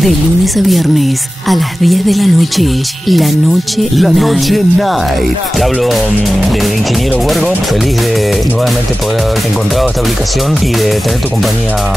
De lunes a viernes a las 10 de la noche. La noche La night. noche night. Te hablo mm, de Ingeniero Huergo, feliz de nuevamente poder haber encontrado esta aplicación y de tener tu compañía.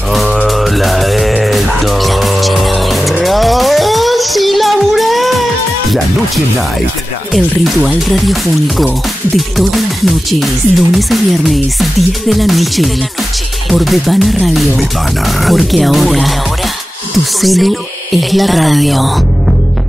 Hola, Héctor. La noche night. El ritual radiofónico de todas las noches. Lunes a viernes, 10 de la noche. Por Bebana Radio. Bebana. Porque ahora tu celu es la radio.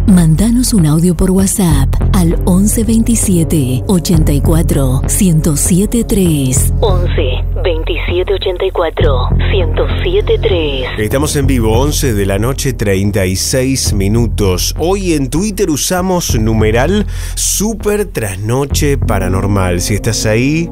Mandanos un audio por WhatsApp al 1127 84 1073. 11 27 84 1073. Estamos en vivo, 11 de la noche, 36 minutos. Hoy en Twitter usamos numeral Super Trasnoche Paranormal. Si estás ahí,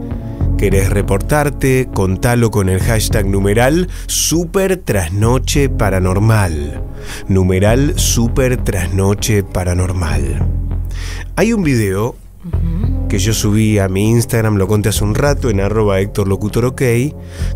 querés reportarte, contalo con el hashtag numeral Super Trasnoche Paranormal. Numeral Super Trasnoche Paranormal. Hay un video que yo subí a mi Instagram, lo conté hace un rato, en arroba Héctor Locutor OK, que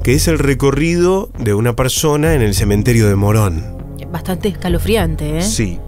es el recorrido de una persona en el cementerio de Morón. Bastante escalofriante, ¿eh? Sí.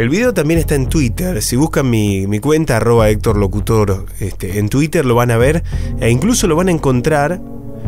El video también está en Twitter. Si buscan mi, mi cuenta, arroba Héctor Locutor, este, en Twitter lo van a ver e incluso lo van a encontrar.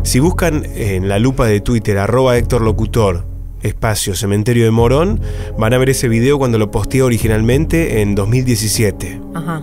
Si buscan en la lupa de Twitter, arroba Héctor Locutor, espacio Cementerio de Morón, van a ver ese video cuando lo posteé originalmente en 2017. Ajá.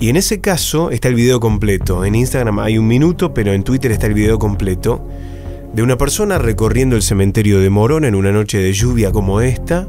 Y en ese caso está el video completo. En Instagram hay un minuto, pero en Twitter está el video completo de una persona recorriendo el cementerio de Morón en una noche de lluvia como esta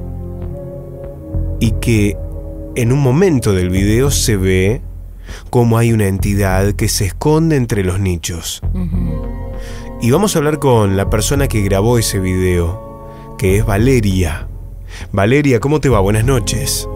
y que en un momento del video se ve como hay una entidad que se esconde entre los nichos. Y vamos a hablar con la persona que grabó ese video, que es Valeria. Valeria, ¿cómo te va? Buenas noches.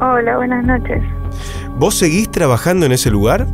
Hola, buenas noches. ¿Vos seguís trabajando en ese lugar?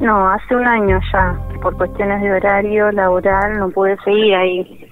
No, hace un año ya, por cuestiones de horario laboral, no pude seguir ahí.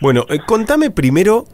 Bueno, eh, contame primero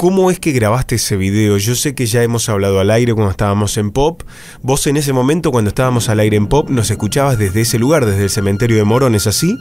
cómo es que grabaste ese video. Yo sé que ya hemos hablado al aire cuando estábamos en Pop. Vos en ese momento, cuando estábamos al aire en Pop, nos escuchabas desde ese lugar, desde el cementerio de Morón, ¿es así?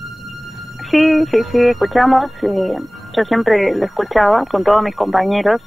Sí, sí, sí, escuchamos. eh, yo siempre lo escuchaba con todos mis compañeros.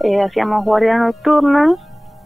Eh, hacíamos guardias nocturnas,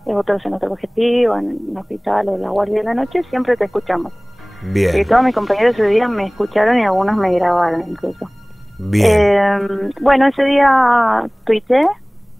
eh, otros en otro objetivo, en un hospital o la guardia de la noche, siempre te escuchamos. Y Bien, todos mis compañeros ese día me escucharon y algunos me grabaron incluso. Bien. Eh, bueno, ese día tuité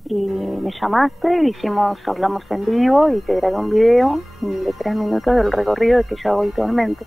y me llamaste, hicimos, hablamos en vivo y te grabé un video de tres minutos del recorrido que yo hago habitualmente.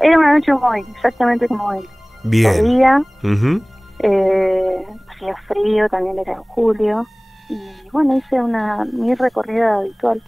Era una noche como hoy, exactamente como hoy. Bien. Ujú. eh, hacía frío, también era en julio. Y bueno, hice una mi recorrida habitual.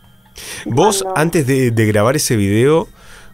Vos, Cuando- antes de, de grabar ese video,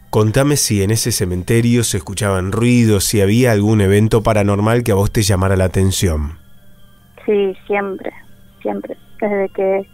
contame si en ese cementerio se escuchaban ruidos, si había algún evento paranormal que a vos te llamara la atención. Sí, siempre, siempre. Desde que,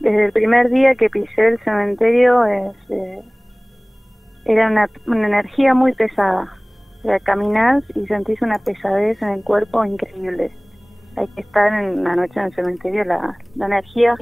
desde el primer día que pisé el cementerio, es, eh, era una, una energía muy pesada. O caminás y sentís una pesadez en el cuerpo increíble. Hay que estar en la noche en el cementerio, la, la energía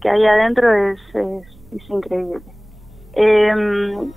que hay adentro es, es, es increíble. Em,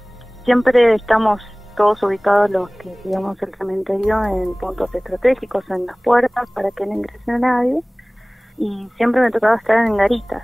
siempre estamos todos ubicados los que digamos el cementerio en puntos estratégicos en las puertas para que no ingrese nadie. Y siempre me tocaba estar en garitas.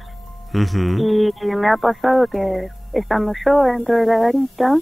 Y me ha pasado que estando yo dentro de la garita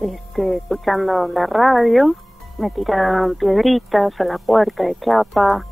este, escuchando la radio me tiraban piedritas a la puerta de chapa.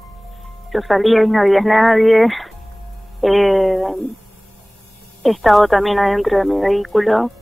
Yo salía y no había nadie. Eh, he estado también adentro de mi vehículo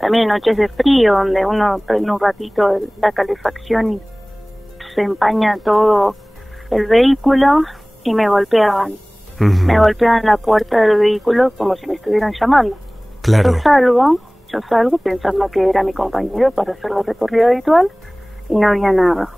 también en noches de frío donde uno prende un ratito la calefacción y se empaña todo el vehículo y me golpeaban. Me golpeaban la puerta del vehículo como si me estuvieran llamando. Claro. yo salgo yo salgo pensando que era mi compañero para hacer el recorrido habitual y no había nada.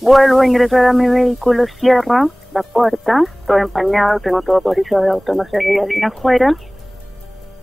Vuelvo a ingresar a mi vehículo cierro la puerta todo empañado tengo todo polizado de auto no se veía bien afuera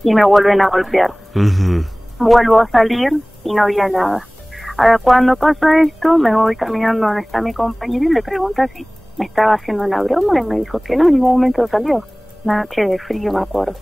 y me vuelven a golpear vuelvo a salir y no había nada. Ahora, cuando pasa esto, me voy caminando donde está mi compañero y le pregunta si me estaba haciendo una broma y me dijo que no, en ningún momento salió. Una noche de frío, me acuerdo.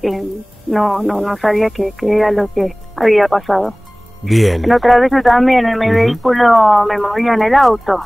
Que no, no, no sabía que, que era lo que había pasado. Bien. En otra vez también en mi vehículo me movía en el auto.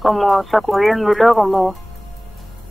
como sacudiéndolo, como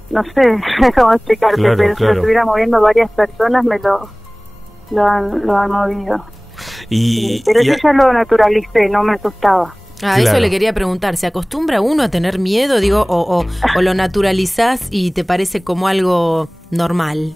no sé cómo explicarte, Claro, pero si claro. lo estuviera moviendo varias personas me lo, lo, han, lo han movido. Y, pero y yo a- ya lo naturalicé, no me asustaba. Ah, Claro. eso le quería preguntar. ¿Se acostumbra uno a tener miedo, digo, o, o, o lo naturalizás y te parece como algo normal?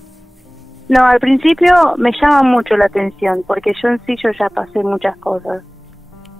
No, al principio me llama mucho la atención, porque yo en sí yo ya pasé muchas cosas.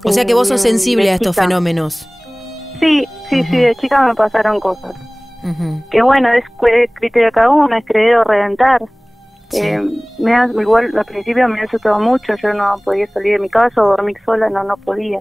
O sea que vos sos Eh, sensible a estos chica. fenómenos. Sí, sí, sí, de chica me pasaron cosas. Que bueno, es criterio de cada uno, es creer o reventar. Eh, me ha- igual al principio me ha asustado mucho, yo no podía salir de mi casa o dormir sola, no, no podía.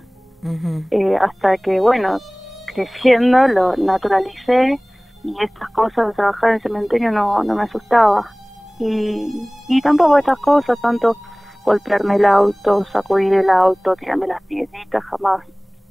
Eh, hasta que, bueno, creciendo lo naturalicé y estas cosas de trabajar en el cementerio no, no me asustaba. Y, y tampoco estas cosas, tanto golpearme el auto, sacudir el auto, tirarme las piedritas, jamás,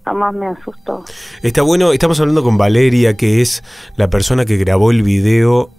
jamás me asustó. Está bueno, estamos hablando con Valeria, que es la persona que grabó el video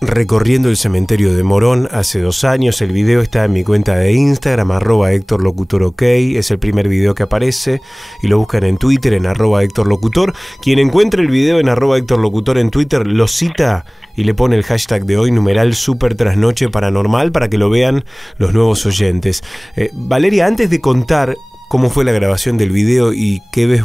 recorriendo el cementerio de Morón hace dos años. El video está en mi cuenta de Instagram, arroba Héctor Locutor OK. Es el primer video que aparece y lo buscan en Twitter en arroba Héctor Locutor. Quien encuentre el video en arroba Héctor Locutor en Twitter lo cita y le pone el hashtag de hoy, numeral super trasnoche paranormal, para que lo vean los nuevos oyentes. Eh, Valeria, antes de contar cómo fue la grabación del video y qué ves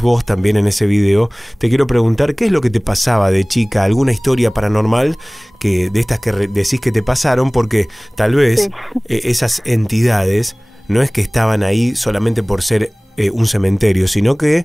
vos también en ese video, te quiero preguntar qué es lo que te pasaba de chica, alguna historia paranormal que de estas que decís que te pasaron, porque tal vez Sí. eh, esas entidades no es que estaban ahí solamente por ser eh, un cementerio, sino que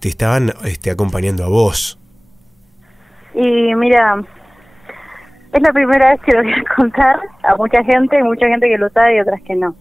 te estaban este, acompañando a vos. Y mira, es la primera vez que lo voy a contar a mucha gente, mucha gente que lo sabe y otras que no.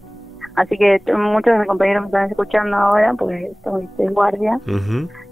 Así que muchos de mis compañeros me están escuchando ahora porque estoy de guardia.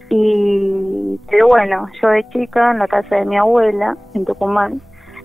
Y, pero bueno, yo de chica en la casa de mi abuela, en Tucumán,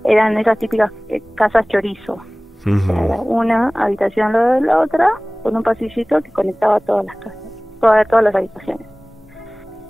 eran esas típicas eh, casas chorizo. O sea, una habitación al lado de la otra, con un pasillito que conectaba todas las casas, todas, todas las habitaciones.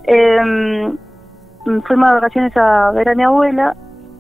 Eh, fuimos de vacaciones a ver a mi abuela,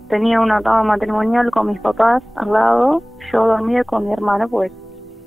tenía una cama matrimonial con mis papás al lado, yo dormía con mi hermano, pues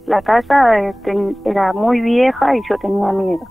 la casa ten- era muy vieja y yo tenía miedo,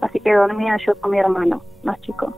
así que dormía yo con mi hermano, más chico.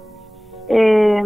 Eh,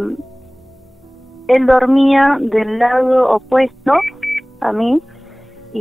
él dormía del lado opuesto a mí y,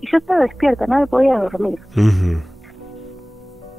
y yo estaba despierta, no me podía dormir.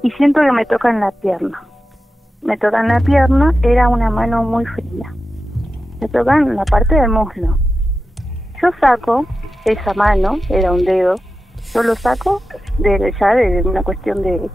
Y siento que me toca en la pierna. Me toca en la pierna, era una mano muy fría. Me toca en la parte del muslo. Yo saco esa mano, era un dedo, yo lo saco de, ya de una cuestión de,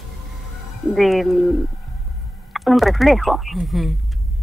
de mm, un reflejo.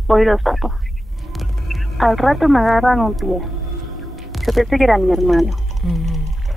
Y lo saco. Al rato me agarran un pie. Yo pensé que era mi hermano.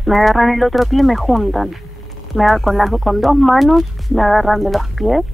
Me agarran el otro pie y me juntan. Me con, las, con dos manos me agarran de los pies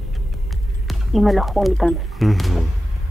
y me los juntan.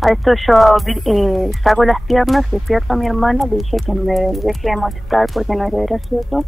A esto yo eh, saco las piernas, despierto a mi hermana, le dije que me deje de molestar porque no era gracioso.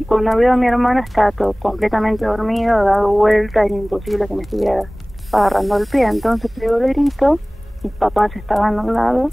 Y cuando veo a mi hermana está todo completamente dormido, dado vuelta, era imposible que me estuviera agarrando el pie. Entonces pego el grito, mis papás estaban a un lado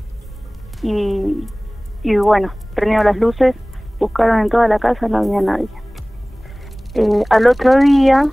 y, y bueno, prendieron las luces, buscaron en toda la casa, no había nadie. Eh, al otro día,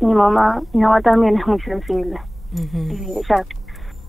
mi mamá, mi mamá también es muy sensible. Ujú. Eh, ella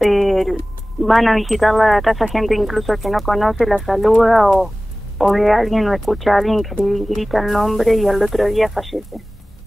eh, van a visitarla a la casa gente incluso que no conoce, la saluda o, o ve a alguien o escucha a alguien que le grita el nombre y al otro día fallece,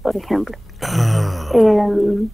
por ejemplo. Ah. Eh,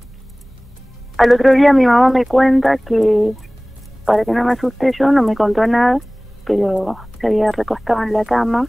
al otro día mi mamá me cuenta que para que no me asuste yo no me contó nada, pero se había recostado en la cama.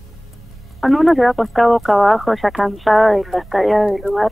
Cuando uno se va acostado boca abajo ya cansada de las tareas del hogar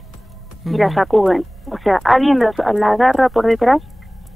y la sacuden. O sea, alguien la, la agarra por detrás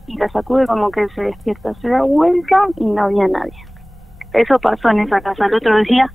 y la sacude como que se despierta, se da vuelta y no había nadie. Eso pasó en esa casa. El otro día,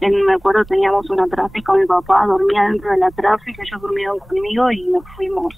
en, me acuerdo, teníamos una tráfico, mi papá dormía dentro de la tráfico, ellos durmieron conmigo y nos fuimos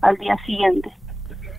al día siguiente.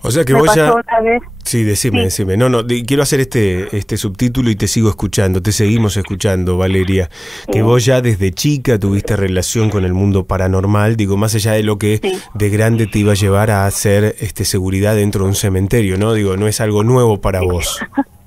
O sea que me vos pasó ya... otra vez. Sí, decime, Sí. decime. No, no, quiero hacer este, este subtítulo y te sigo escuchando, te seguimos escuchando, Valeria. Que vos ya desde chica tuviste relación con el mundo paranormal, digo, más allá de lo que Sí. de grande te iba a llevar a hacer este, seguridad dentro de un cementerio, ¿no? Digo, no es algo nuevo para vos.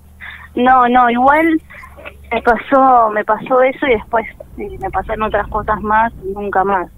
No, no, igual me pasó, me pasó eso y después sí, me pasaron otras cosas más y nunca más.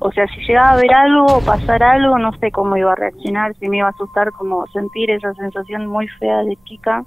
O sea, si llegaba a ver algo o pasar algo, no sé cómo iba a reaccionar, si me iba a asustar, como sentir esa sensación muy fea de chica.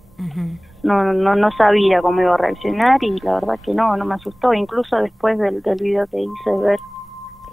No, no, no sabía cómo iba a reaccionar y la verdad que no, no me asustó. Incluso después del, del video que hice, ver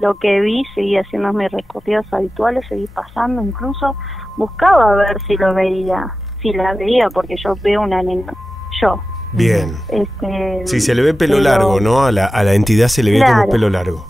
lo que vi, seguí haciendo mis recorridos habituales, seguí pasando, incluso buscaba ver si lo veía, si la veía, porque yo veo una nena, yo. Bien. Este, Sí, se le ve pelo pero- largo, ¿no? A la, a la entidad se le ve Claro. como pelo largo.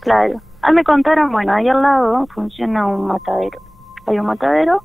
Claro. Ah, me contaron, bueno, ahí al lado funciona un matadero. Hay un matadero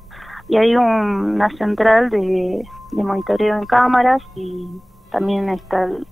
y hay un- una central de, de monitoreo en cámaras y también están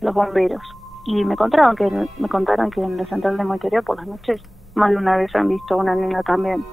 los bomberos. Y me contaron que me contaron que en la central de monitoreo por las noches más de una vez han visto una nena también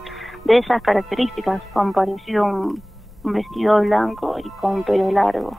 de esas características, con parecido un, un vestido blanco y con pelo largo.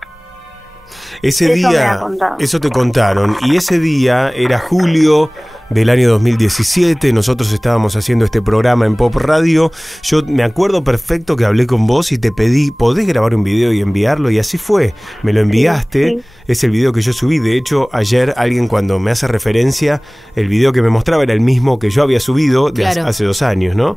Ese Eso día, eso te contaron, y ese día era julio del año 2017, nosotros estábamos haciendo este programa en Pop Radio, yo me acuerdo perfecto que hablé con vos y te pedí, ¿podés grabar un video y enviarlo? Y así fue, me lo enviaste, sí. es el video que yo subí, de hecho ayer alguien cuando me hace referencia, el video que me mostraba era el mismo que yo había subido de hace- Claro. hace dos años, ¿no?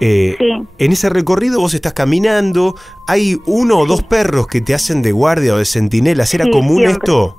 Eh, Sí. En ese recorrido vos estás caminando, hay uno o dos perros que te hacen de guardia o de centinelas, ¿era común siempre. esto?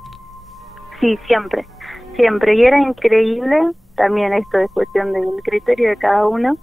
Sí, siempre, siempre. Y era increíble, también esto es cuestión del criterio de cada uno.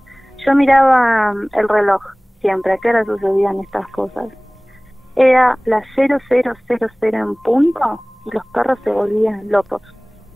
Yo miraba mm, el reloj siempre, a qué hora sucedían estas cosas. Era las 0000 en punto y los perros se volvían locos,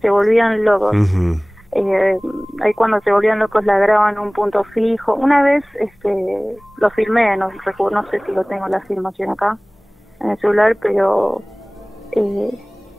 se volvían locos. Ujú. Eh, ahí cuando se volvían locos ladraban un punto fijo. Una vez este, lo filmé, no, recu- no sé si lo tengo la filmación acá en el celular, pero eh,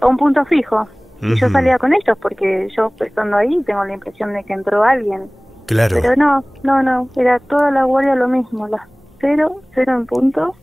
a un punto fijo. Y yo salía con ellos porque yo estando ahí tengo la impresión de que entró alguien. Claro. Pero no, no, no, era toda la guardia lo mismo, las 0, 0 en punto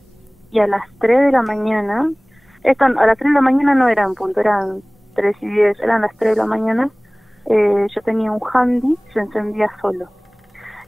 y a las 3 de la mañana, esto, a las 3 de la mañana no eran punto, eran 3 y 10, eran las 3 de la mañana, eh, yo tenía un handy, se encendía solo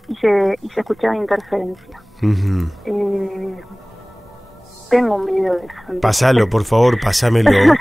y se, y se escuchaba interferencia. Eh, tengo un video de eso. Pasalo, por favor, pasámelo.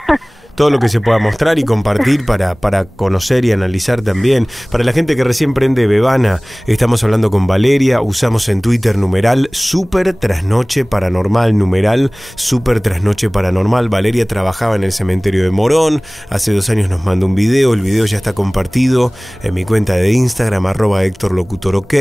Todo lo que se pueda mostrar y compartir para, para conocer y analizar también. Para la gente que recién prende Bebana, estamos hablando con Valeria, usamos en Twitter numeral Super Trasnoche Paranormal, numeral Super Trasnoche Paranormal. Valeria trabajaba en el cementerio de Morón, hace dos años nos mandó un video, el video ya está compartido en mi cuenta de Instagram, arroba Héctor Locutor OK.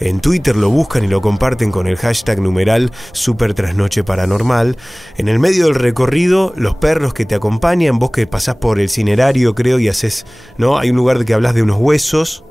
En Twitter lo buscan y lo comparten con el hashtag numeral Super Trasnoche Paranormal. En el medio del recorrido, los perros que te acompañan, vos que pasás por el cinerario, creo, y haces, ¿no? Hay un lugar de que hablas de unos huesos.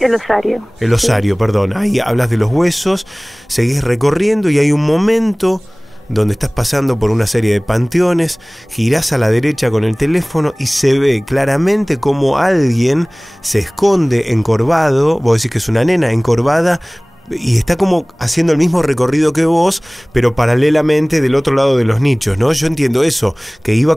El osario. El osario, perdón. Ahí hablas de los huesos, seguís recorriendo y hay un momento donde estás pasando por una serie de panteones, girás a la derecha con el teléfono y se ve claramente como alguien se esconde encorvado, vos decís que es una nena encorvada, y está como haciendo el mismo recorrido que vos, pero paralelamente del otro lado de los nichos, ¿no? Yo entiendo eso, que iba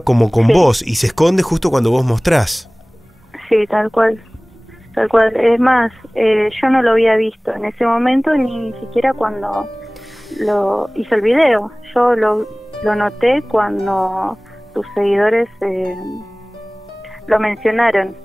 como con Sí. vos y se esconde justo cuando vos mostrás. Sí, tal cual. Tal cual. Es más, eh, yo no lo había visto en ese momento ni siquiera cuando lo hice el video. Yo lo, lo noté cuando tus seguidores eh, lo mencionaron.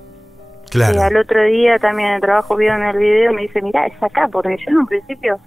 Y al otro día también en el trabajo vieron el video y me dice, mira, es acá, porque yo en un principio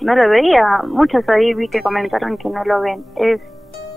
no lo veía. Muchos ahí vi que comentaron que no lo ven. Es,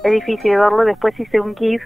es difícil verlo. Después hice un GIF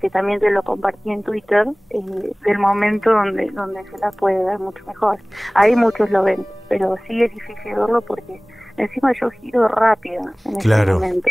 que también te lo compartí en Twitter eh, del momento donde donde se la puede ver mucho mejor. Ahí muchos lo ven, pero sí es difícil verlo porque encima yo giro rápido en Claro. ese momento.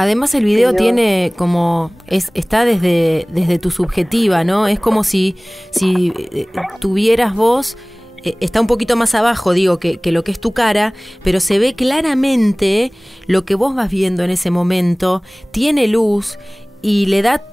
Además el video Pero- tiene como es está desde desde tu subjetiva, ¿no? Es como si si eh, tuvieras vos eh, está un poquito más abajo, digo, que, que lo que es tu cara, pero se ve claramente lo que vos vas viendo en ese momento, tiene luz y le da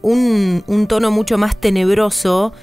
un, un tono mucho más tenebroso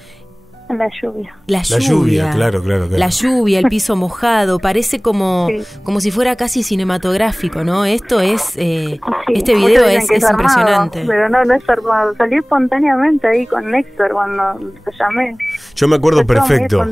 La lluvia. la La lluvia, claro, claro, claro. La lluvia, el piso mojado, parece como, Sí. como si fuera casi cinematográfico, ¿no? Esto es, eh, Sí, este video es, es armado, impresionante. Pero no, no es armado. Salí espontáneamente ahí con Néstor cuando te llamé. Yo me acuerdo Fue perfecto.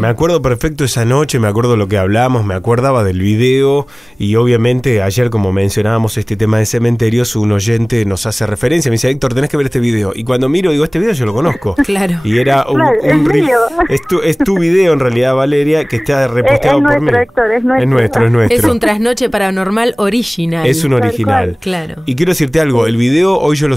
Me acuerdo perfecto esa noche, me acuerdo lo que hablamos, me acordaba del video y obviamente ayer como mencionábamos este tema de cementerios, un oyente nos hace referencia, me dice Héctor, tenés que ver este video. Y cuando miro digo, este video yo lo conozco. Claro. Y era un, Claro, un un. Es tu, es tu video en realidad, Valeria, que está reposteado es por nuestro, mí. Héctor, es nuestro. Es nuestro, es nuestro. Es un trasnoche paranormal original. Es un original. Claro. Y quiero decirte algo, el video hoy yo lo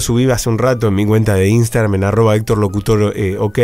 subí hace un rato en mi cuenta de Instagram, en arroba Héctor Locutor eh, OK,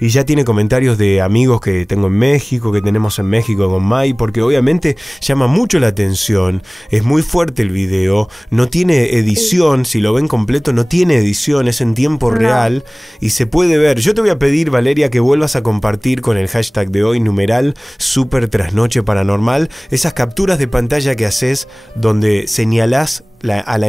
y ya tiene comentarios de amigos que tengo en México, que tenemos en México con Mai, porque obviamente llama mucho la atención, es muy fuerte el video, no tiene edición, si lo ven completo no tiene edición, es en tiempo No. real y se puede ver. Yo te voy a pedir, Valeria, que vuelvas a compartir con el hashtag de hoy, numeral, super trasnoche paranormal, esas capturas de pantalla que haces donde señalás la- a la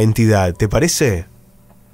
entidad. ¿Te parece?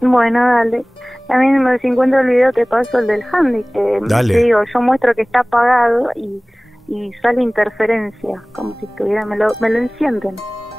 Bueno, dale. También me- si encuentro el video te paso el del handy, que Dale. te digo, yo muestro que está apagado y, y sale interferencia, como si estuviera, me lo, me lo encienden.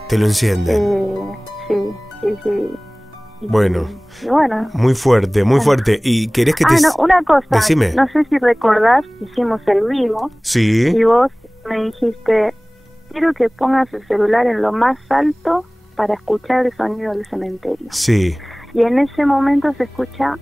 Te lo enciende. Eh, sí, sí, sí. Bueno. Bueno. Muy fuerte, muy fuerte. ¿Y querés que te... Ah, no, una cosa. Decime. No sé si recordás, hicimos el vivo Sí. y vos me dijiste, quiero que pongas el celular en lo más alto para escuchar el sonido del cementerio. Sí, Y en ese momento se escucha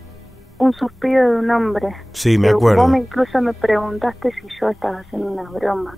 un suspiro de un hombre. sí, me acuerdo. Vos me incluso me preguntaste si yo estaba haciendo una broma.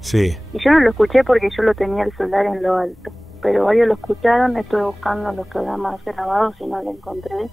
Sí. Y yo no lo escuché porque yo lo tenía el celular en lo alto. Pero varios lo escucharon, estuve buscando los programas grabados y no lo encontré.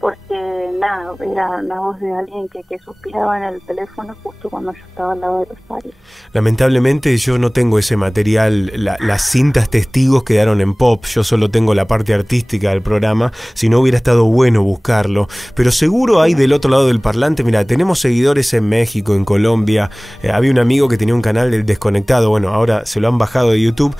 Porque nada, era la voz de alguien que, suspiraba en el teléfono justo cuando yo estaba al lado de Rosario. Lamentablemente yo no tengo ese material, la- las cintas testigos quedaron en pop, yo solo tengo la parte artística del programa, si no hubiera estado bueno buscarlo, pero seguro hay del otro lado del parlante, mira, tenemos seguidores en México, en Colombia, eh, había un amigo que tenía un canal del desconectado, bueno, ahora se lo han bajado de YouTube,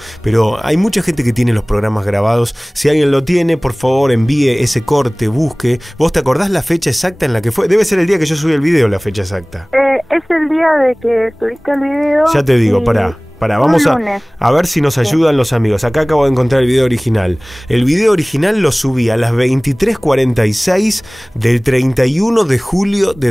pero hay mucha gente que tiene los programas grabados, si alguien lo tiene, por favor envíe ese corte, busque, ¿vos te acordás la fecha exacta en la que fue? Debe ser el día que yo subí el video, la fecha exacta. Eh, es el día de que subiste el video. Ya te digo, y pará. Pará, un vamos a, a ver si nos ayudan los amigos. Acá acabo de encontrar el video original. El video original lo subí a las 23.46 del 31 de julio de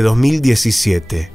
2017.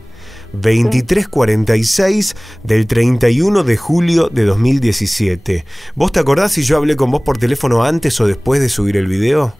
23.46 del 31 de julio de 2017. ¿Vos te acordás si yo hablé con vos por teléfono antes o después de subir el video?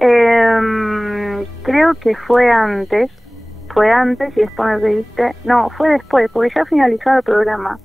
Em, creo que fue antes, fue antes y después me pediste, no, fue después, porque ya finalizado el programa.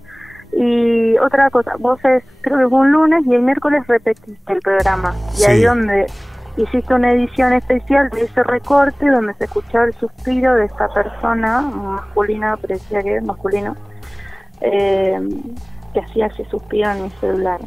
Y otra cosa, vos es, creo que fue un lunes y el miércoles repetiste el programa. Y Sí. ahí donde hiciste una edición especial de ese recorte donde se escuchaba el suspiro de esta persona masculina, parecía que es masculino, eh, que hacía ese suspiro en mi celular.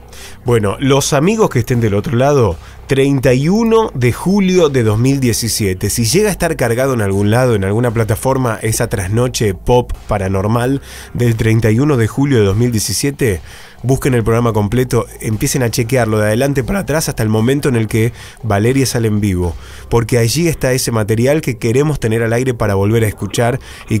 Bueno, los amigos que estén del otro lado, 31 de julio de 2017. Si llega a estar cargado en algún lado, en alguna plataforma, esa trasnoche pop paranormal del 31 de julio de 2017, busquen el programa completo, empiecen a chequearlo de adelante para atrás hasta el momento en el que Valeria sale en vivo. Porque allí está ese material que queremos tener al aire para volver a escuchar y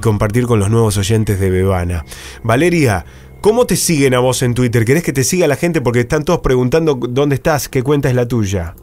compartir con los nuevos oyentes de Bebana. Valeria, ¿Cómo te siguen a vos en Twitter? ¿Querés que te siga la gente? Porque están todos preguntando dónde estás, qué cuenta es la tuya.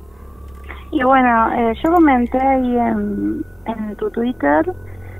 Y bueno, eh, yo comenté ahí en, en tu Twitter,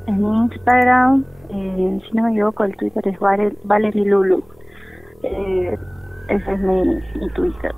en mi Instagram, eh, si no me equivoco, el Twitter es Vale- Valerie Lulu. Eh, ese es mi, mi Twitter.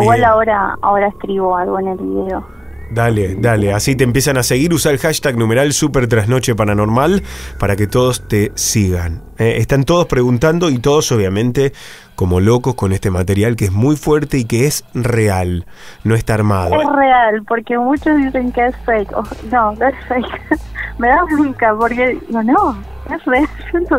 Igual ahora, ahora escribo algo en el video. Dale, dale, así te empiezan a seguir. Usa el hashtag numeral Super Trasnoche Paranormal para que todos te sigan. Eh, están todos preguntando y todos obviamente como locos con este material que es muy fuerte y que es real, no está armado. Es real, porque muchos dicen que es fake. O- no, no es fake. me da bronca, porque digo, no, es real, yo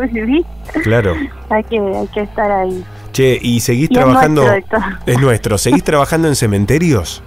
viví. Claro. Hay que, hay que estar ahí. Che, ¿y seguís Y es trabajando? nuestro, es nuestro. ¿Seguís trabajando en cementerios?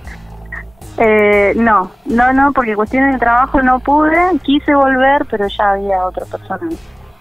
Eh, no, no, no, porque cuestiones de trabajo no pude, quise volver, pero ya había otra persona.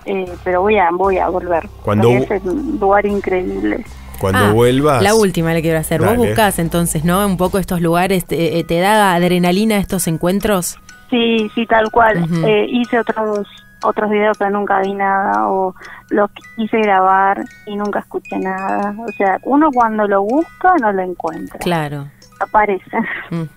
Eh, pero voy a, voy a volver. Cuando es un lugar increíble. Cuando Ah, vuelvas. La última le quiero hacer. Dale. Vos buscás entonces, ¿no? Un poco estos lugares, te, eh, te da adrenalina estos encuentros. Sí, sí, tal cual. Eh, hice otros otros videos pero nunca vi nada o los quise grabar y nunca escuché nada. O sea, uno cuando lo busca no lo encuentra. Claro. Aparecen.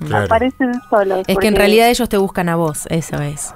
Claro. Aparecen solos. Es que en realidad ellos te buscan a vos, eso es.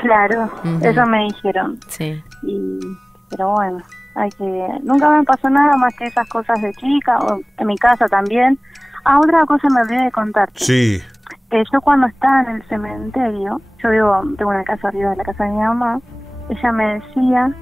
Claro, eso me dijeron. Sí. y pero bueno hay que nunca me pasó nada más que esas cosas de chica o en mi casa también ah otra cosa me olvidé de contarte Sí. eh, yo cuando estaba en el cementerio, yo vivo, tengo una casa arriba de la casa de mi mamá, ella me decía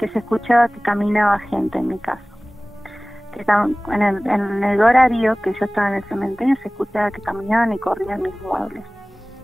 que se escuchaba que caminaba gente en mi casa. Que en el, en el horario que yo estaba en el cementerio se escuchaba que caminaban y corrían mis muebles.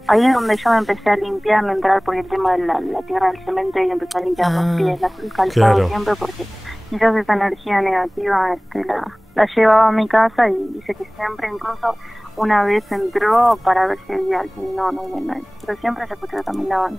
Ahí es donde yo me empecé a limpiar, no entrar por el tema de la, la tierra del cementerio, empecé a limpiar Ah. los pies, las- el calzado Claro. siempre porque quizás esa energía negativa este, la, la llevaba a mi casa y dice que siempre, incluso una vez entró para ver si había alguien, no, no había nadie, pero siempre se escuchó que caminaban.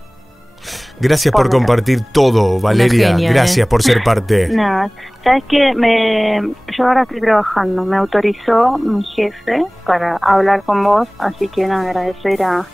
Gracias por compartir todo, Valeria. genia, Gracias ¿eh? por ser parte. Nada, ¿sabes qué? Me, yo ahora estoy trabajando, me autorizó mi jefe para hablar con vos, así que nada, agradecer a,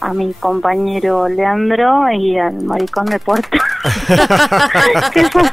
a mi compañero Leandro y al maricón de Puerto. ¿Qué son,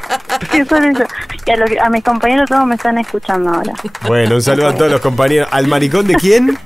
qué son eso? Y a, que- mis compañeros todos me están escuchando ahora. Bueno, un saludo a todos los compañeros. ¿Al maricón de quién?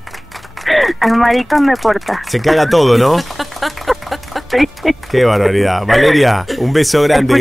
Al maricón de Puerta. Se caga todo, ¿no? Sí. Qué barbaridad. Valeria, un beso grande.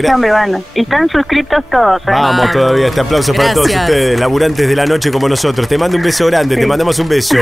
Y están suscritos todos, ¿eh? Vamos todavía, este aplauso para todos ustedes, laburantes de la noche como nosotros. Te mando un beso grande, te mandamos un beso.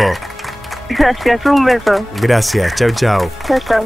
Gracias, un beso. Gracias, chau, chau. Chao, chao.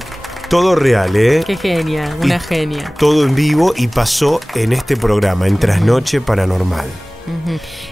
Todo real, ¿eh? Qué genia, una Y- genia. Todo en vivo y pasó en este programa, en Trasnoche Paranormal.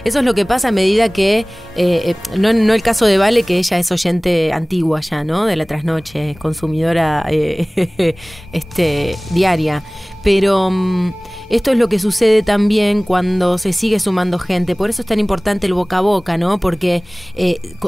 Eso es lo que pasa a medida que, eh, eh, no, no el caso de Vale, que ella es oyente antigua ya, ¿no? De la trasnoche, consumidora eh, este, diaria. Pero mm, esto es lo que sucede también cuando se sigue sumando gente. Por eso es tan importante el boca a boca, ¿no? Porque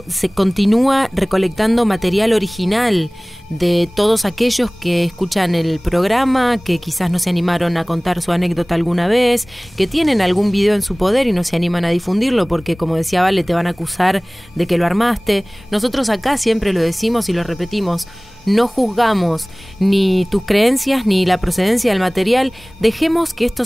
se continúa recolectando material original de todos aquellos que escuchan el programa, que quizás no se animaron a contar su anécdota alguna vez, que tienen algún video en su poder y no se animan a difundirlo porque, como decía Vale, te van a acusar de que lo armaste. Nosotros acá siempre lo decimos y lo repetimos, no juzgamos ni tus creencias ni la procedencia del material, dejemos que esto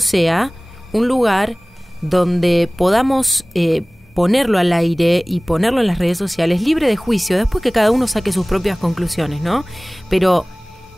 sea un lugar donde podamos eh, ponerlo al aire y ponerlo en las redes sociales libre de juicio, después que cada uno saque sus propias conclusiones, ¿no? Pero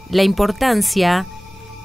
la importancia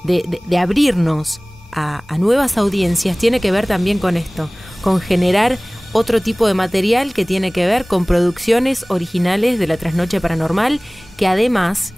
de, abrirnos a, a nuevas audiencias tiene que ver también con esto, con generar otro tipo de material que tiene que ver con producciones originales de la trasnoche paranormal que además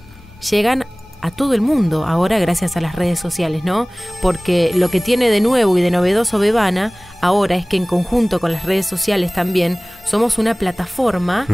llegan a todo el mundo ahora gracias a las redes sociales, ¿no? Porque lo que tiene de nuevo y de novedoso Bebana ahora es que en conjunto con las redes sociales también somos una plataforma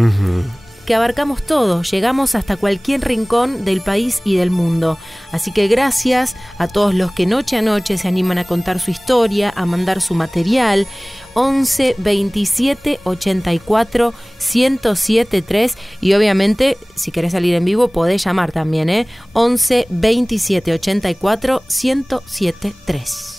que abarcamos todo, llegamos hasta cualquier rincón del país y del mundo. Así que gracias a todos los que noche a noche se animan a contar su historia, a mandar su material. 11 27 84 107 3 y obviamente si querés salir en vivo podés llamar también, ¿eh? 11 27 84 107 3.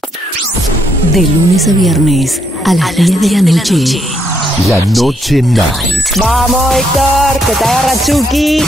De lunes a viernes a las 10 de la noche. La Noche Night. Vamos, Héctor, que te agarra Chucky.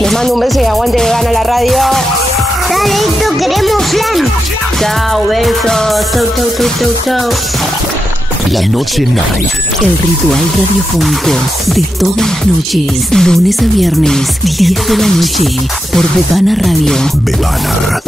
Les mando un beso y aguante que gana la radio. Dale, Héctor, queremos flan. Chao, besos. Chau, chau, chau, chau, chau. La Noche Night. El ritual radiofónico de todas las noches. Lunes a viernes, 10 de la noche. Por Bebana Radio. Bebana.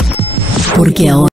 Porque ahora.